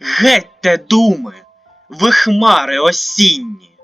Гетьте думи, ви хмари осінні.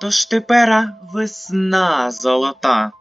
Тож тепера весна золота.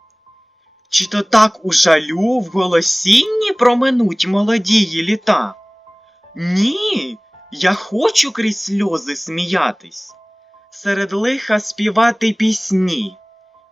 Чи то так у жалю в голосінні проминуть молодії літа? Ні, я хочу крізь сльози сміятись, серед лиха співати пісні,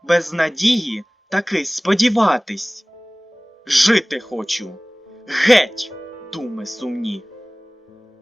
без надії таки сподіватись. Жити хочу, геть, думи сумні.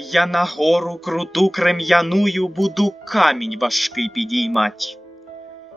Я на гору круту крем'яную буду камінь важкий підіймать,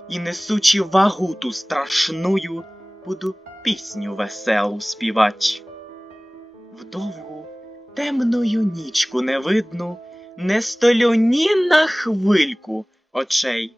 і несучи вагу ту страшную, буду пісню веселу співать. Вдовгу темною нічку не видну, не столю ні на хвильку очей.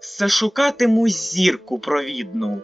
Все шукатиму зірку провідну,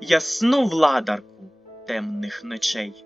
ясну владарку темних ночей.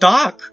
Так,